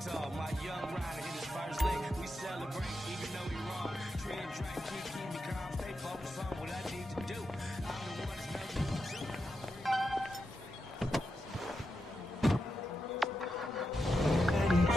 talk. My young rider hit his first lick. We celebrate, even though we wrong. Tread, drink, keep, keep me calm. Stay focused on what I need to do. I'm the one that's making.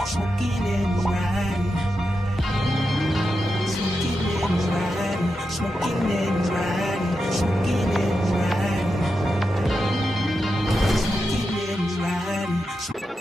Smoking and riding. Smoking and riding. Smoking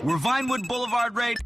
We're Vinewood Boulevard Raid.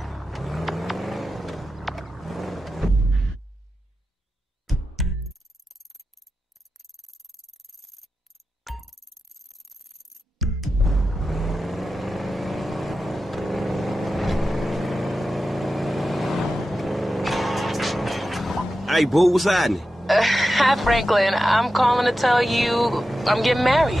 Hey, boo, what's happening? Hi, Franklin. I'm calling to tell you I'm getting married.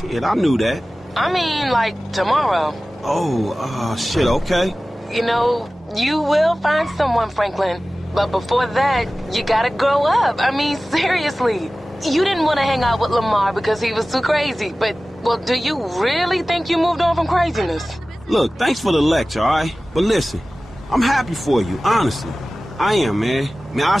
Shit, I knew that. I mean, like tomorrow. Oh, uh, shit, okay. You know, you will find someone, Franklin. But before that, you gotta grow up. I mean, seriously. You didn't want to hang out with Lamar because he was too crazy. But, well, do you really think you moved on from craziness? Look, thanks for the lecture, alright? But listen, I'm happy for you, honestly. I am, man. Man, I'll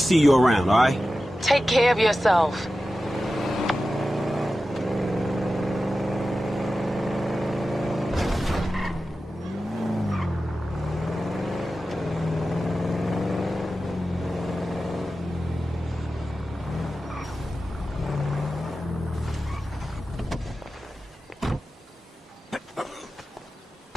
see you around, alright? Take care of yourself.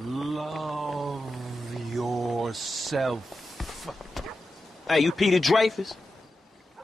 Love yourself. Hey, you Peter Dreyfuss?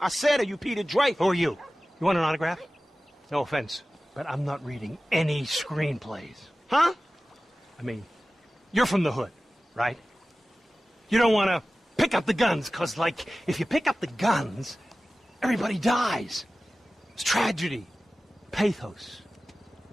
I said it, you Peter Dreyfuss. Who are you? You want an autograph? No offense, but I'm not reading any screenplays. Huh? I mean, you're from the hood, right? You don't want to pick up the guns, because, like, if you pick up the guns, everybody dies. It's tragedy, pathos,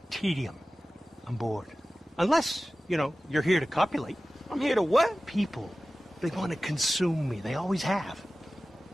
tedium. I'm bored. Unless, you know, you're here to copulate. I'm here to what? People, they want to consume me. They always have.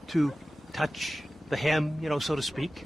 To touch the hem, you know, so to speak.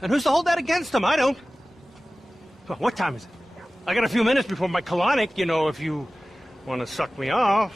And who's to hold that against them? I don't. Well, what time is it? I got a few minutes before my colonic, you know, if you want to suck me off,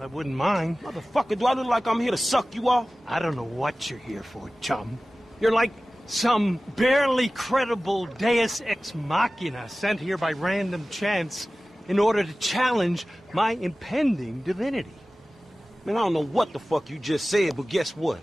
I wouldn't mind. Motherfucker, do I look like I'm here to suck you off? I don't know what you're here for, chum. You're like some barely credible deus ex machina sent here by random chance in order to challenge my impending divinity. Man, I don't know what the fuck you just said, but guess what?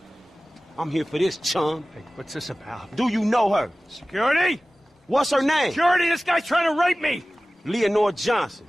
I'm here for this, chum. Hey, what's this about? Do you know her? Security? What's her name? Security, this guy's trying to rape me! Leonora Johnson.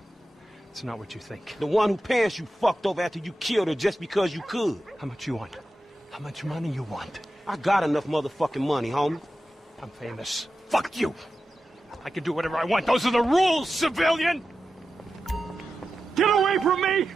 It's not what you think. The one who parents you fucked over after you killed her just because you could. How much you want? How much money you want? I got enough motherfucking money, homie. I'm famous. Fuck you! I can do whatever I want. Those are the rules, civilian! Away from me!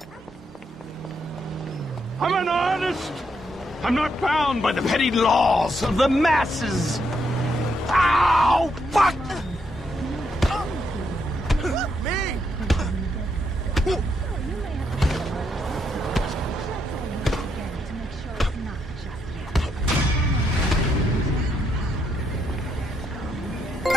I'm an artist! I'm not bound by the petty laws of the masses! Ow! Fuck!